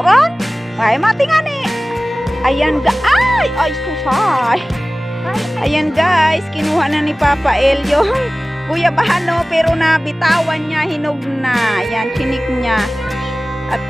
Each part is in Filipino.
Ron? Ay, matingan eh. Ayan, ga ay, ay, susay. Ayan guys, kinuha na ni Papa El yung guyabano pero nabitawan niya, hinog na. Ayan, chinik niya. At,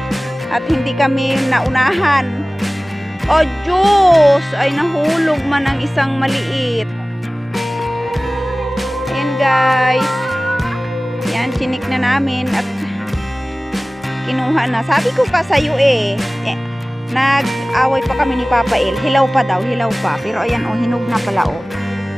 at hindi kami naunahan. O Diyos, ay nahulog man ang isang maliit. Ayan guys. Ayan, chinik na namin at kinuha na. Sabi ko pa sa'yo eh, eh nag-away pa kami ni Papa El. Hilaw pa daw, hilaw pa. Pero ayan, oh, hinog na pala, oh.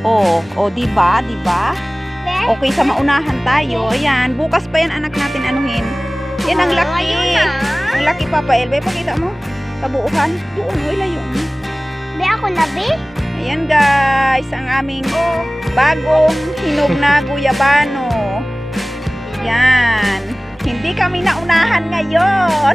Oh, oh, di ba? Di ba? Okay sa maunahan tayo. Ayan, bukas pa yan anak natin anuhin. Yan ang laki. Ang laki Papa El. Bay, pakita mo. Kabuuhan. Doon, oh, ilayo. Be ako na, be? Ayan guys, ang aming bagong hinog na guyabano. Hindi kami naunahan ngayon.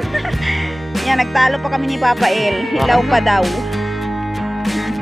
Yan, nagtalo pa kami ni Papa El. Hilaw pa daw.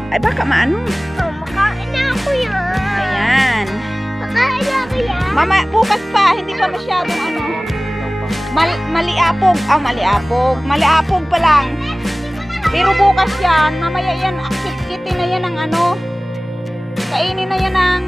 Ay, baka maano. Oh, makain na ako yan. Ayan. Makain na ako yan. Mama, bukas pa. Hindi pa masyadong ano. Mal maliapog. Ah, maliapog. Maliapog pa lang. Pero bukas yan. Mamaya yan. Akit-kitin na yan ng ano. Kainin na yan ng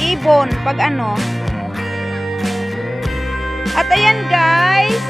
ibon. Pag ano. At ayan guys.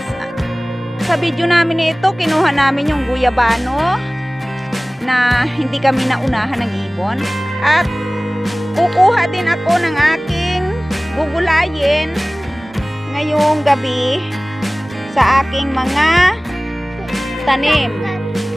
Sa video namin na ito, kinuha namin yung guyabano na hindi kami naunahan ng ibon. At kukuha din ako ng aking gugulayin ngayong gabi sa aking mga tanim.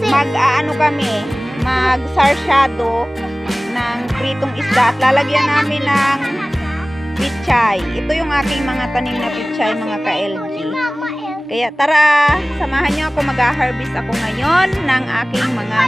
Mag-aano kami, mag-sarsyado ng pritong isda at lalagyan namin ng pichay. Ito yung aking mga tanim na pichay mga ka-LG. Kaya tara, samahan niyo ako mag-harvest ako ngayon ng aking mga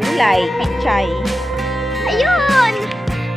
gulay, pichay. Ayun!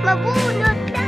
Mabunot na.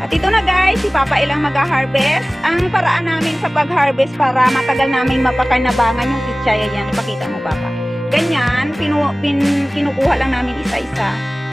At ito na guys, si Papa ilang mag-harvest. Ang paraan namin sa pag-harvest para matagal namin mapakanabangan yung pichay. Ayan, ipakita mo Papa. Ganyan, pinu, pin, kinukuha lang namin isa-isa.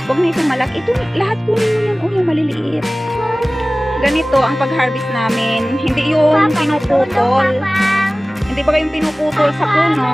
Huwag na itong malaki. Ito, lahat kunin mo yan. Oh, yung maliliit. Ganito ang pag-harvest namin. Hindi yung pinuputol. Hindi ba yung pinuputol sa puno?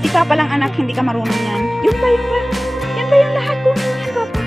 Si Papa lang anak, hindi ka marunong yan. Yun ba, yun ba? Yan ba yung lahat kunin yan, Papa?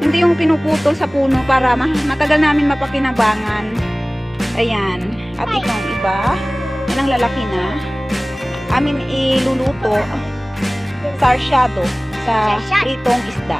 Hindi yung pinuputol sa puno para ma- matagal namin mapakinabangan. Ayan. At itong iba, yan ang lalaki na. Amin iluluto sa Sarsyado. pritong isda.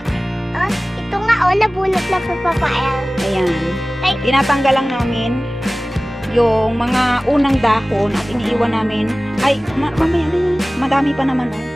Oh, ito nga, oh, nabunot na po Papa El. Ayan. Ay. Tinatanggal lang namin yung mga unang dahon at iniiwan namin. Ay, ma- mamaya na yan. Madami pa naman. Oh.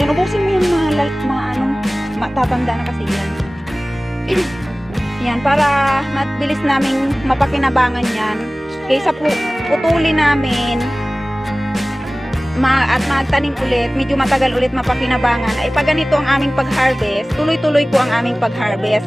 Yan, ubusin mo yung mga, la- mga ano, matatanda na kasi yan. yan, para mabilis naming mapakinabangan yan. Kaysa pu putulin namin ma at magtanim ulit, medyo matagal ulit mapakinabangan. Ay pag ganito ang aming pag-harvest, tuloy-tuloy po ang aming pag-harvest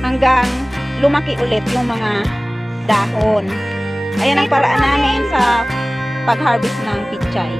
hanggang lumaki ulit yung mga dahon. Ayan ang paraan namin sa pag-harvest ng pichay.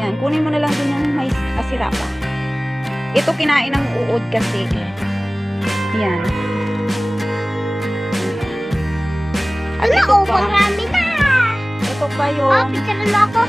Yan, kunin mo na lang din yung may asira pa. Ito kinain ng uod kasi. Yan. Ano, oh, pa, marami na. ito pa Oh, yung picture mo ako.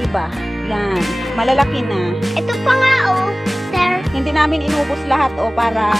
Iba. Yan, malalaki na. Ito pa nga, oh. Sir, Hindi namin inubos lahat o para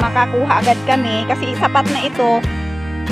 makakuha agad kami. Kasi sapat na ito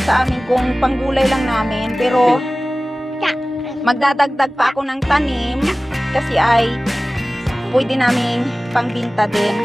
sa amin kung panggulay lang namin. Pero magdadagdag pa ako ng tanim kasi ay pwede naming pangbinta din.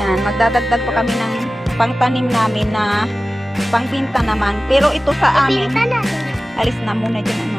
Yan. Magdadagdag pa kami ng pangtanim namin na pangbinta naman. Pero ito sa amin. alis na muna dyan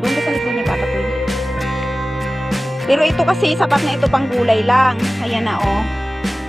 doon ka sa likod ni Papa Toy pero ito kasi sapat na ito pang gulay lang. Ayan na oh.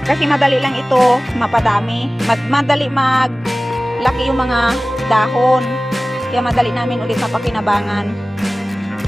Kasi madali lang ito mapadami. Mad madali mag laki yung mga dahon. Kaya madali namin ulit mapakinabangan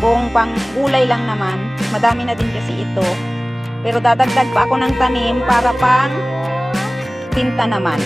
kung pang gulay lang naman madami na din kasi ito. Pero dadagdag pa ako ng tanim para pang tinta naman.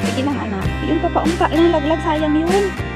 Sige lang anak. Yun pa pa umpa laglag sayang yun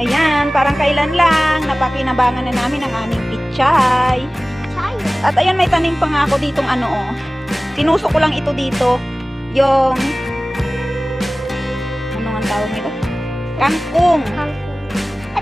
ayan parang kailan lang napakinabangan na namin ang aming pichay at ayan, may tanim pa nga ako ditong ano, oh. Tinusok ko lang ito dito. Yung, ano ang tawag nito? Kangkong.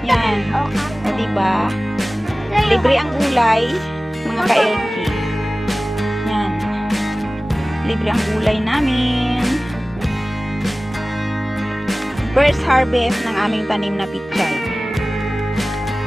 Yan. Oh, O, diba? Libre ang gulay, mga ka-LG. Yan. Libre ang gulay namin. First harvest ng aming tanim na pichay.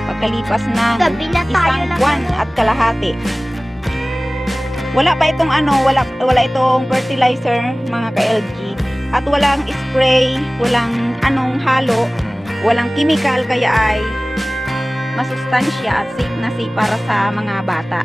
Pagkalipas ng na isang buwan at kalahati. Wala pa itong ano, wala wala itong fertilizer mga ka-LG. At walang spray, walang anong halo, walang chemical kaya ay masustansya at safe na safe para sa mga bata.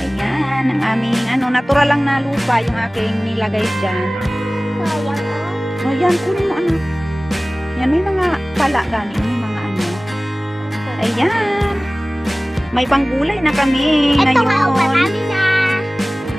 Ayan, ang aming ano, natural lang na lupa yung aking nilagay dyan. Sayang. O yan, kunin mo ano. Yan, may mga pala galing, may mga ano. Ayan. May panggulay na kami Ito nga, oh, ngayon. marami na.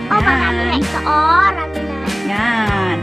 Oh, marami na Yan. ito. Oh, marami na. Yan.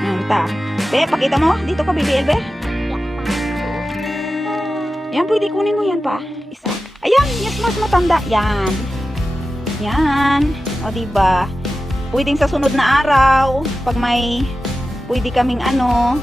Yan, ta. Be, pakita mo. Dito ka, BBL, be. Yan, pwede kunin mo yan pa. Isa. Ayan, yes, mas matanda. Yan. Yan. O, diba? Pwedeng sa sunod na araw, pag may, pwede kaming ano,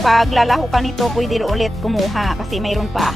pag lalaho ka nito, pwede ulit kumuha kasi mayroon pa.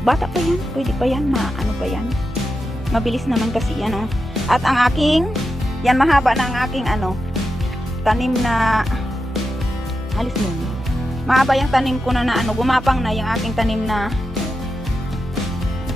Bata pa yan, pwede pa yan, ma, ano pa yan. Mabilis naman kasi yan, oh. At ang aking, yan mahaba na ang aking, ano, tanim na, alis mo. Mahaba yung tanim ko na na, ano, gumapang na yung aking tanim na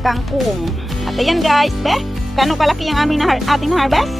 kangkong. At ayan guys, be, kano kalaki yung aming na, ating harvest?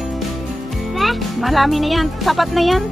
Malami na yan, sapat na yan.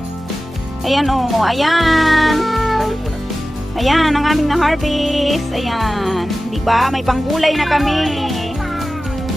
Ayan, oh, ayan. Ayan, ang aming na-harvest. Ayan. Di ba? May panggulay na kami.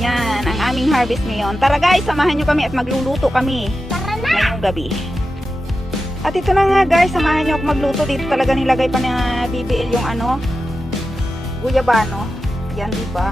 Yan, ang aming harvest ngayon. Tara guys, samahan nyo kami at magluluto kami Tara na. gabi. At ito na nga guys, samahan nyo ako magluto. Dito talaga nilagay pa na BBL yung ano, guyabano. Yan, di ba?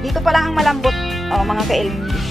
Dito pa lang ang malambot, oh, mga ka-LB.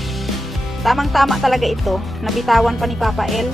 Tamang-tama talaga ito. Nabitawan pa ni Papa L.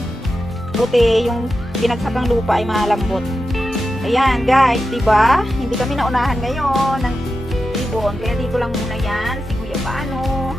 Buti yung binagsakang lupa ay malambot. Ayan, guys, di ba? Hindi kami naunahan ngayon ng ibon. Kaya dito lang muna yan, si Kuya Paano.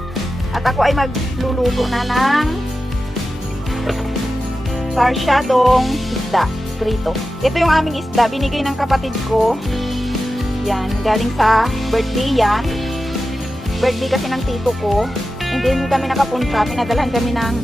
At ako ay magluluto na ng sarsyadong isda. Prito. Ito yung aming isda. Binigay ng kapatid ko. Yan, galing sa birthday yan. Birthday kasi ng tito ko. Hindi kami nakapunta. Pinadalhan kami ng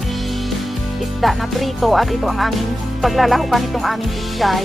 isda na prito. At ito ang aming paglalahukan itong aming pichay.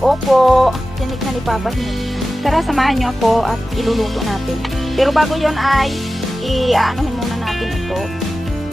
Opo, tinik na ni Papa Hinig. Tara, samahan niyo ako at iluluto natin. Pero bago yon ay, i-aanuhin muna natin ito.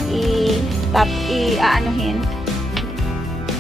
I, tap, i-aanuhin.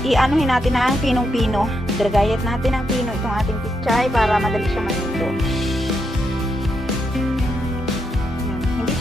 I-anuhin natin na ang pinong-pino. Dragayat natin ang pino itong ating pichay para madali siya maluto.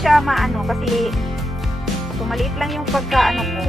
Siya maano kasi sumaliit lang yung pagkaano ko.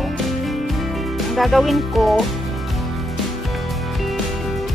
Ang gagawin ko,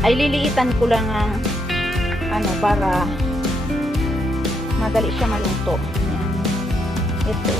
ay liliitan ko lang ang ano para madali siya maluto. Ito.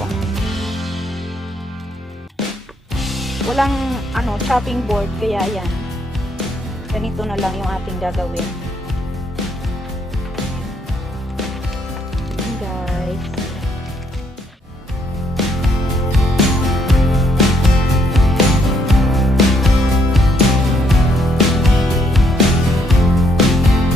Walang ano chopping board kaya yan. Ganito na lang yung ating gagawin.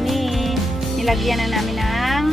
Kami. Nilagyan na namin ng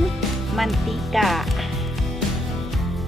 mantika.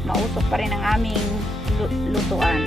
Mausok pa rin ang aming lu- lutuan.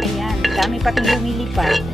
Ayan. Dami pating lumilipad.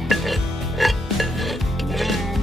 Ayan.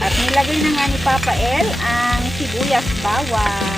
At nilagay na nga ni Papa El ang sibuyas bawang.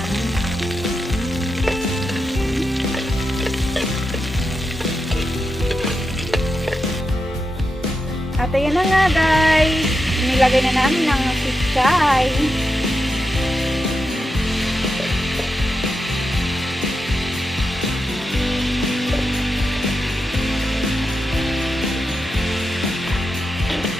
At ayan na nga guys. Nilagay na namin ng pichay.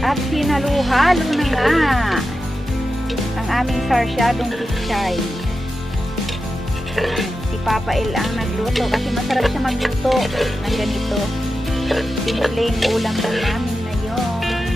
At hinaluhalo na nga ang aming sarsyadong pichay. Si Papa El ang nagluto kasi masarap siya magluto ng ganito. Simpleng ulam lang namin na yun.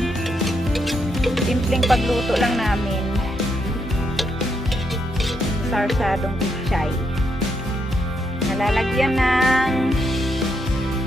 Simpleng pagluto lang namin. Sarsyadong pichay. Nalalagyan ng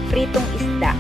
pritong isda.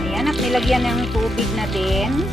Ayan, at nilagyan ng tubig na din.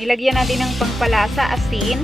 Nilagyan natin ng pangpalasa, asin.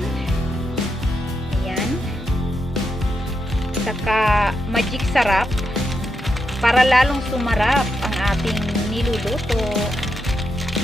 Ayan. Saka magic sarap para lalong sumarap ang ating niluluto.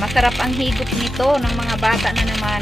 Masarap ang higop nito ng mga bata na naman.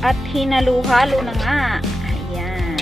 At hinaluhalo na nga. Ayan.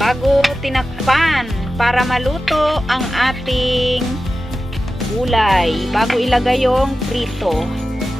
Bago tinakpan para maluto ang ating gulay. Bago ilagay yung prito.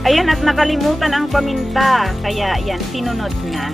Ayan, at nakalimutan ang paminta. Kaya, yan, sinunod na.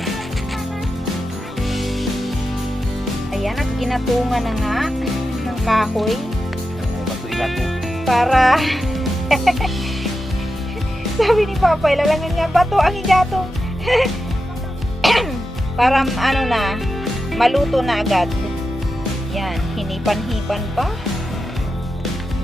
Ayan, at ginatungan na nga ng kahoy para sabi ni Papa, ilalangan niya bato ang igatong para ano na maluto na agad yan, hinipan-hipan pa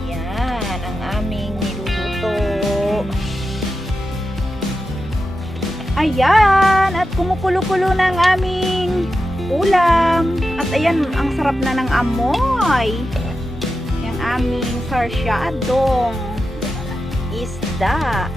yan, ang aming niluluto ayan at kumukulo-kulo ang aming ulam at ayan, ang sarap na ng amoy yung aming sarsyadong isda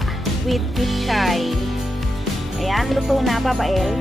with pichay. Ayan, luto na babael.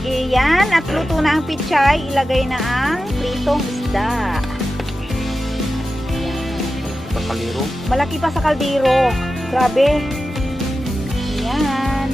Ayan, at luto na ang pichay. Ilagay na ang pritong isda. Ayan. Pagkaliro. Malaki pa sa kaldero. Grabe. Ayan.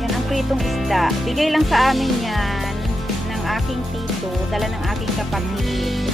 Yan ang pritong isda. Bigay lang sa amin yan ng aking tito. Dala ng aking kapatid.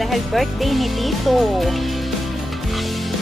Dahil birthday ni tito.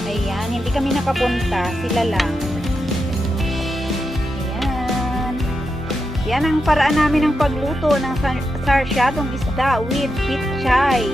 Ayan. Hindi kami nakapunta. Sila lang. Yan ang paraan namin ng pagluto ng sar- sarsyadong isda with pichay.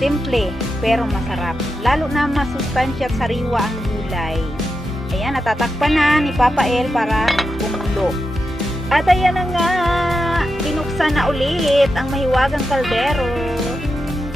Simple, pero masarap. Lalo na masustansya at sariwa ang gulay. Ayan, natatakpan na ni Papa El para kumulo. At ayan na nga, binuksan na ulit ang mahiwagang kaldero.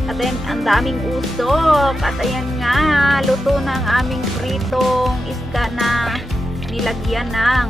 At ayan, ang daming usok. At ayan nga, luto na aming pritong isda na nilagyan ng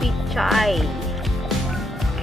pichay.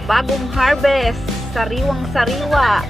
Bagong harvest, sariwang sariwa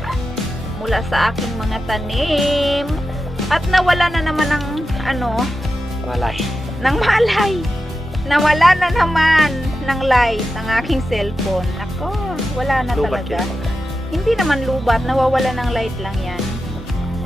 mula sa aking mga tanim. At nawala na naman ng ano, Malay. ng malay. Nawala na naman ng light ang aking cellphone. Ako, wala na Lubat talaga. yan. Hindi naman lubat, nawawala ng light lang yan.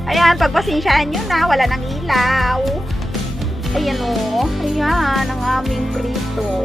Ayan, pagpasensyaan nyo na, wala ng ilaw. Ayan o, ayan, ang aming prito.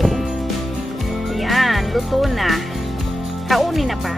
Ayan, luto na. Kaunin na pa.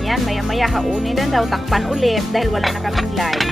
Ayan, maya-maya haunin na daw, takpan ulit dahil wala na kaming light.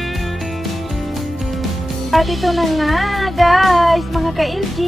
At ito na nga, guys, mga ka-LG.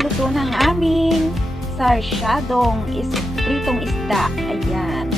Luto na ang aming sarsyadong is pritong isda. Ayan.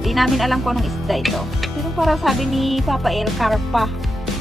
Di namin alam kung anong isda ito. Pero para sabi ni Papa El, karpa.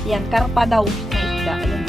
Yan, karpa daw na isda. Ayan.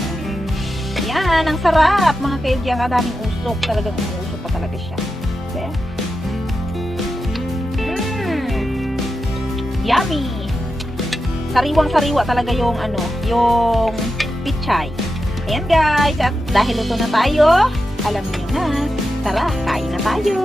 Yan, ang sarap, mga ka-LG. Ang daming usok. Talagang pa talaga siya. Be? Mmm. Yummy! Sariwang-sariwa talaga yung ano, yung pichay. Ayan guys, at dahil luto na tayo, alam niyo na, tara, kain na tayo.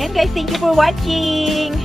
Ayan guys, thank you for watching.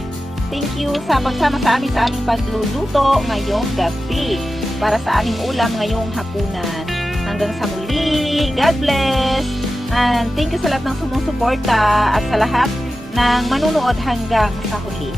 Thank you sa pagsama sa amin sa aming pagluluto ngayong gabi para sa aming ulam ngayong hapunan. Hanggang sa muli, God bless! And thank you sa lahat ng sumusuporta at sa lahat ng manunood hanggang sa huli.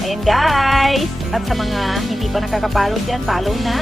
Ayan guys! At sa mga hindi pa nakakapalo dyan, follow na!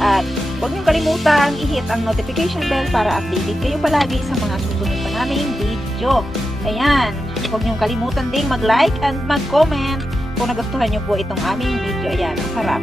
At huwag niyong kalimutang i-hit ang notification bell para updated kayo palagi sa mga susunod pa naming video. Ayan! Huwag niyong kalimutan ding mag-like and mag-comment kung nagustuhan niyo po itong aming video. Ayan, ang sarap.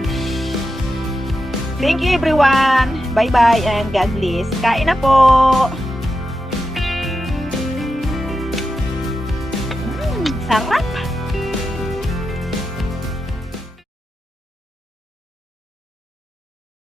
Thank you everyone. Bye-bye and God bless. Kain na po. Mm, sarap.